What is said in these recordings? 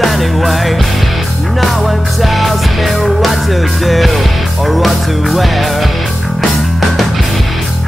anyway. No one tells me what to do or what to wear.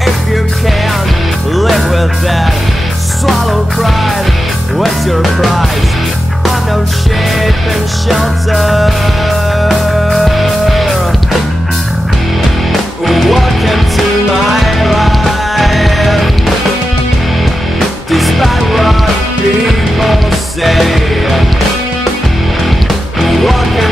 If you can live with that Swallow pride, what's your price? I'm no sheep in shelter.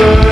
burn.